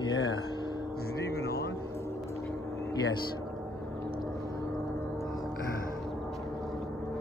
Yeah. Is it even on? Yes.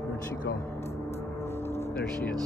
Where'd she go? There she is.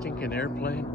Stinking airplane.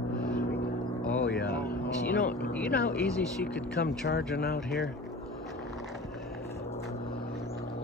Oh yeah. You know, you know how easy she could come charging out here?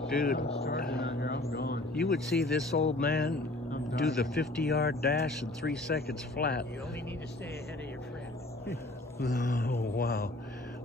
Dude, Starting out here, I'm gone. you would see this old man do the 50 yard dash in three seconds flat. You only need to stay ahead of your friend. Oh, wow.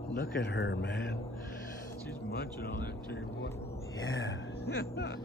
Look at her, man. She's munching on that tree, boy. Yeah.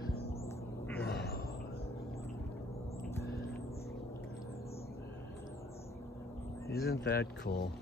Isn't that cool?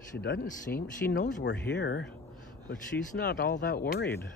She doesn't seem, she knows we're here, but she's not all that worried.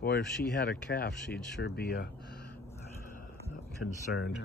Boy, if she had a calf, she'd sure be uh, concerned.